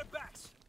their backs!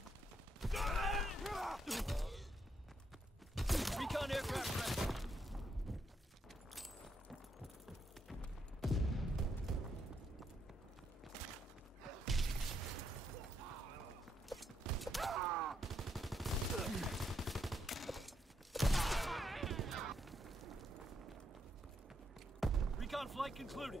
Flight concluded.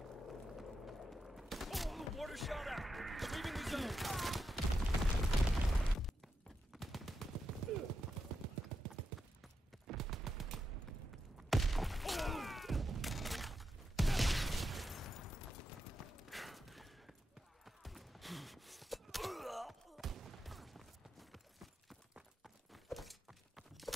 Oh, mortar shot out. Leaving the zone.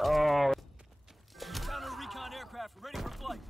Oh, Counter recon aircraft ready for flight.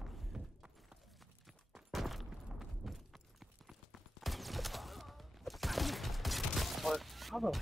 what? How the?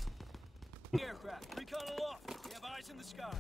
Aircraft recon aloft. We have eyes in the sky.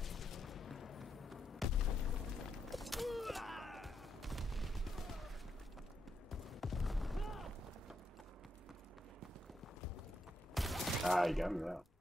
Ah, you got me that.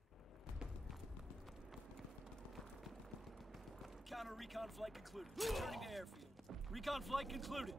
Counter recon flight concluded. Returning to airfield. Recon flight concluded.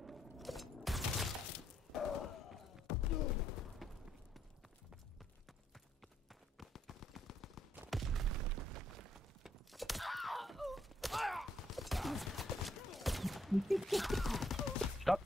Stop.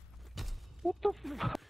What the fuck?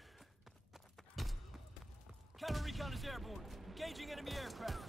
Counter recon is airborne. Engaging enemy aircraft.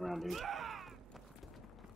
Around here.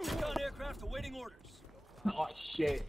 Recon aircraft awaiting orders. Oh shit.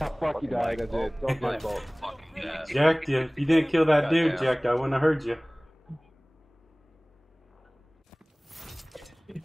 Ah, fuck you, dog. I did. Don't My get fault. fucking. Jack, if you didn't kill that dude, Goddamn. Jack, I wouldn't have heard you.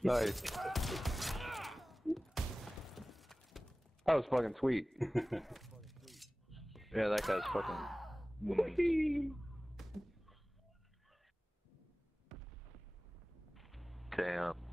Nice. That was fucking sweet. Yeah, that guy's fucking. Damn.